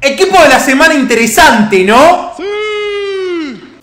Equipo de la semana interesante, ¿no?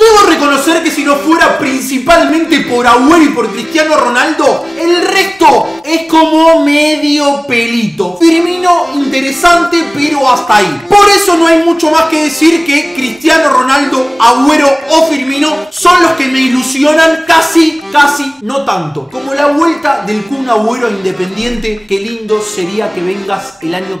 Debo reconocer que si no fuera principalmente por Agüero y por Cristiano Ronaldo, el resto es como medio pelito. Firmino interesante, pero hasta ahí. Por eso no hay mucho más que decir que Cristiano Ronaldo, Agüero o Firmino son los que me ilusionan casi, casi, no tanto. Como la vuelta del Kun Agüero Independiente, qué lindo sería que vengas el año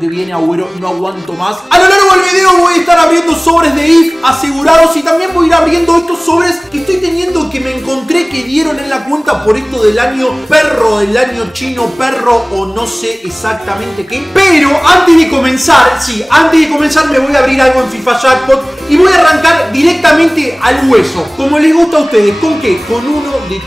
que viene, Agüero, no aguanto más. A lo largo del video voy a estar abriendo sobres de IF asegurados y también voy a ir abriendo estos sobres que estoy teniendo que me encontré que dieron en la cuenta por esto del año perro, del año chino perro o no sé exactamente qué. Pero antes de comenzar, sí, antes de comenzar me voy a abrir algo en FIFA Jackpot y voy a arrancar directamente al hueso. Como les gusta a ustedes, ¿con qué? Con uno de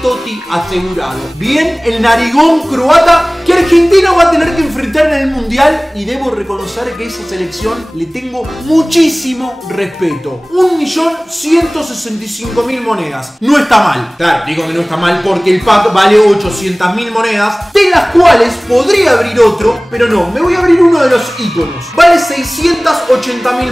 Totti asegurado. Bien, el narigón croata que Argentina va a tener que enfrentar en el Mundial y debo reconocer que esa selección le tengo muchísimo respeto. 1.165.000 monedas. No está mal. Claro, digo que no está mal porque el pack vale 800.000 monedas, de las cuales podría abrir otro, pero no, me voy a abrir uno de los iconos. Vale 680.000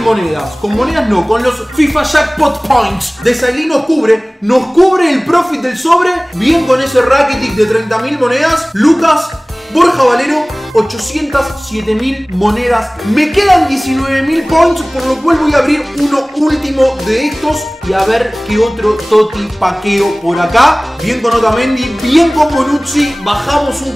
monedas. Con monedas no, con los FIFA Jackpot Points. De Sailly nos cubre, nos cubre el profit del sobre, bien con ese Rakitic de 30.000 monedas. Lucas Borja Valero, 807.000 monedas. Me quedan 19.000 points, por lo cual voy a abrir uno último de estos y a ver qué otro Toti paqueo por acá. Bien con Otamendi, bien con Bonucci. Bajamos un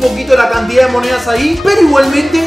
poquito la cantidad de monedas ahí, pero igualmente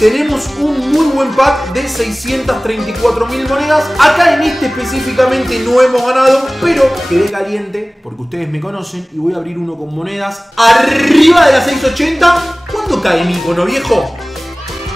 tenemos un muy buen pack de 634 mil monedas. Acá en este específicamente no hemos ganado, pero quedé caliente porque ustedes me conocen y voy a abrir uno con monedas arriba de las 680. ¿Cuándo cae mi icono viejo?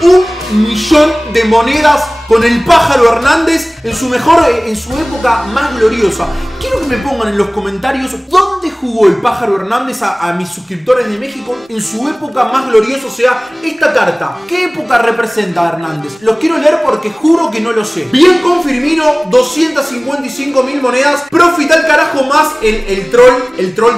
Un millón de monedas con el pájaro Hernández en su mejor, eh, en su época más gloriosa. Quiero que me pongan en los comentarios dónde jugó el pájaro Hernández a, mis suscriptores de México en su época más gloriosa, o sea, esta carta. ¿Qué época representa Hernández? Los quiero leer porque juro que no lo sé. Bien con Firmino, 255 mil monedas. Profita carajo más el, el troll, el troll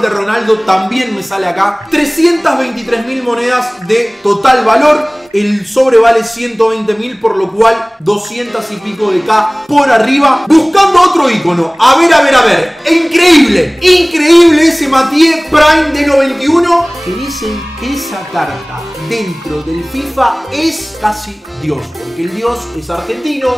de Ronaldo también me sale acá. 323 mil monedas de total valor. El sobre vale 120 mil, por lo cual 200 y pico de K por arriba. Buscando otro icono. A ver, a ver, a ver. Increíble, increíble ese Matías Prime de 91 que dicen que esa carta dentro del FIFA es casi Dios. Porque el Dios es argentino.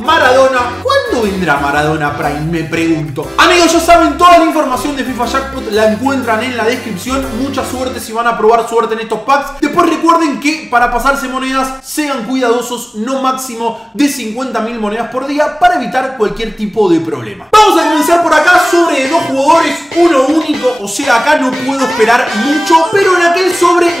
Maradona. ¿Cuándo vendrá Maradona Prime? Me pregunto. Amigos, ya saben, toda la información de FIFA Jackpot la encuentran en la descripción. Mucha suerte si van a probar suerte en estos packs. Después recuerden que para pasarse monedas sean cuidadosos, no máximo de 50.000 monedas por día para evitar cualquier tipo de problema. Vamos a comenzar por acá sobre dos jugadores, uno único, o sea, acá no puedo esperar mucho, pero en aquel sobre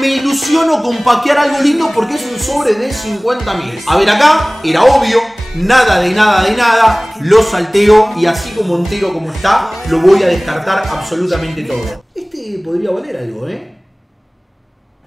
me ilusiono con paquear algo lindo porque es un sobre de 50.000. A ver acá, era obvio, nada de nada de nada, lo salteo y así como entero como está, lo voy a descartar absolutamente todo. Este podría valer algo, ¿eh?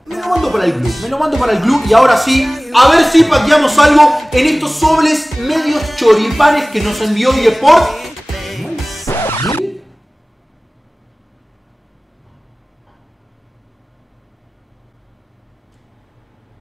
Me lo mando para el club, me lo mando para el club y ahora sí, a ver si paqueamos algo en estos sobres medios choripanes que nos envió eSport.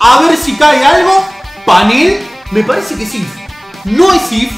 A ver si cae algo. Panel, me parece que sí. No es if.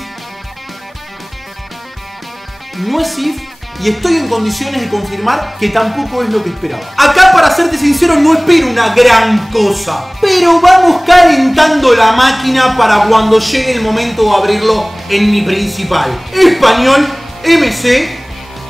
No es if y estoy en condiciones de confirmar que tampoco es lo que esperaba. Acá, para serte sincero, no espero una gran cosa, pero vamos calentando la máquina para cuando llegue el momento de abrirlo en mi principal. Español, MC,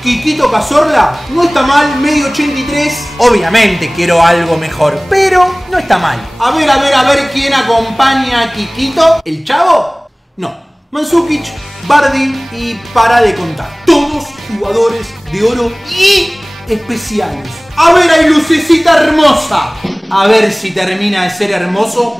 Kikito Cazorla, no está mal, medio 83. Obviamente quiero algo mejor, pero no está mal. A ver, a ver, a ver quién acompaña a Kikito. ¿El chavo? No. Mansukic, Bardi y para de contar. Todos jugadores de oro y especiales. A ver, hay lucecita hermosa. A ver si termina de ser hermoso.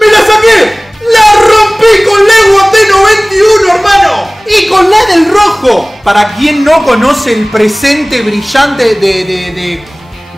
¡Me la saqué! ¡La rompí con legua T91, hermano! Y con la del rojo. Para quien no conoce el presente brillante de... de, de,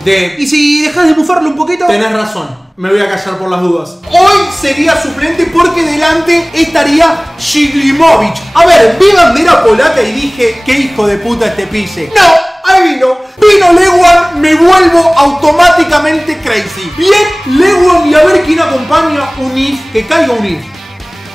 de... Y si dejas de bufarlo un poquito... Tenés razón me voy a callar por las dudas. Hoy sería suplente porque delante estaría Shiglimovic. A ver, vi bandera polaca y dije, qué hijo de puta este pise. No, me vino. Vino Lewan, me vuelvo automáticamente crazy. Bien, Lewan y a ver quién acompaña un if. Que caiga un if.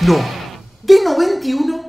No. De 91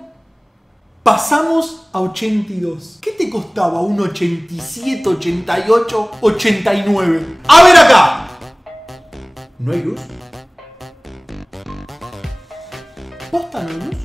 pasamos a 82. ¿Qué te costaba un 87, 88, 89? A ver acá. ¿No hay luz? ¿Posta no hay luz?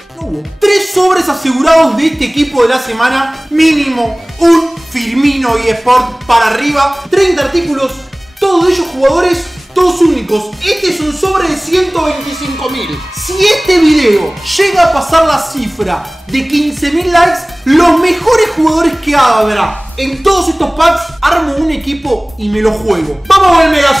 No hubo. Tres sobres asegurados de este equipo de la semana. Mínimo un Firmino y Sport para arriba. 30 artículos. Todos ellos jugadores todos únicos. Este es un sobre de 125 mil. Si este video llega a pasar la cifra de 15 mil likes, los mejores jugadores que habrá en todos estos packs, armo un equipo y me lo juego. Vamos a ver mega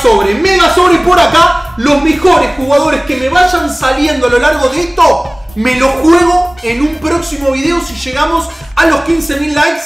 sobre. Mega sobre por acá. Los mejores jugadores que me vayan saliendo a lo largo de esto, me lo juego en un próximo video si llegamos a los 15 mil likes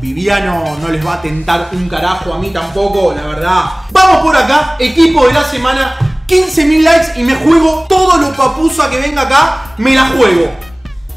Viviano no les va a tentar un carajo, a mí tampoco, la verdad. Vamos por acá, equipo de la semana, 15.000 likes y me juego todo lo papusa que venga acá, me la juego.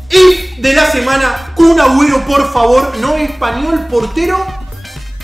Y de la semana, Kun Agüero, por favor, no español, portero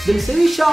del Sevilla.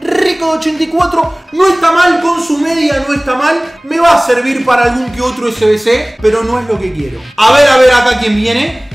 Rico de 84, no está mal con su media, no está mal. Me va a servir para algún que otro SBC, pero no es lo que quiero. A ver, a ver acá quién viene.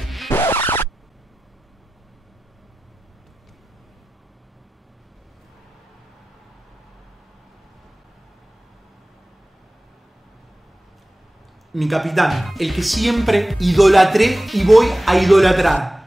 Mi capitán, el que siempre idolatré y voy a idolatrar.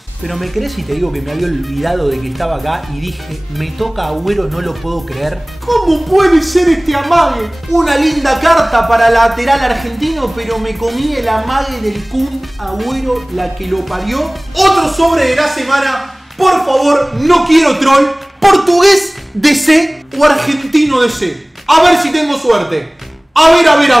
Pero me crees si te digo que me había olvidado de que estaba acá y dije, me toca Agüero, no lo puedo creer. ¿Cómo puede ser este amague? Una linda carta para lateral argentino, pero me comí el amague del Kun Agüero, la que lo parió. Otro sobre de la semana. Por favor, no quiero troll. Portugués DC o argentino DC. A ver si tengo suerte. A ver, a ver, a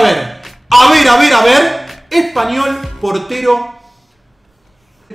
ver. A ver, a ver, a ver. Español, portero.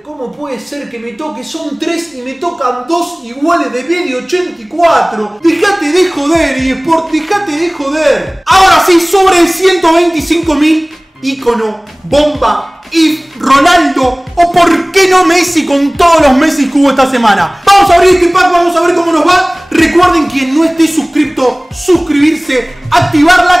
¿Cómo puede ser que me toque? Son tres y me tocan dos iguales de medio 84. Dejate de joder, y Sport, dejate de joder. Ahora sí, sobre 125 mil. Icono, bomba, y Ronaldo. O por qué no Messi con todos Messi que hubo esta semana. Vamos a abrir este pack, vamos a ver cómo nos va. Recuerden quien no esté suscrito, suscribirse, activar la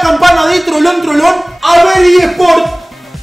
campana de Trolón Trolón. A ver eSport,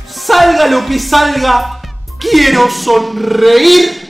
salga lo que salga, quiero sonreír.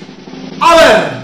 A ver.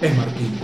Es Martín.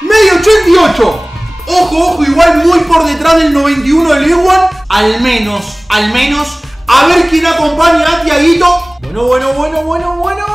Medio 88. Ojo, ojo, igual muy por detrás del 91 de Lewan. Al menos, al menos. A ver quién acompaña a Tiaguito. Bueno, bueno, bueno, bueno, bueno,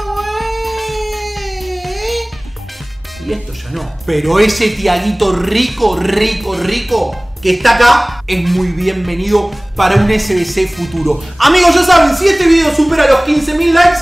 Y esto ya no. Pero ese Tiaguito rico, rico, rico que está acá es muy bienvenido para un SBC futuro. Amigos, ya saben, si este video supera los 15.000 likes,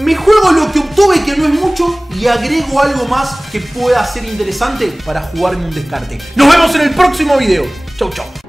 me juego lo que obtuve, que no es mucho, y agrego algo más que pueda ser interesante para jugarme un descarte. Nos vemos en el próximo video. Chau, chau.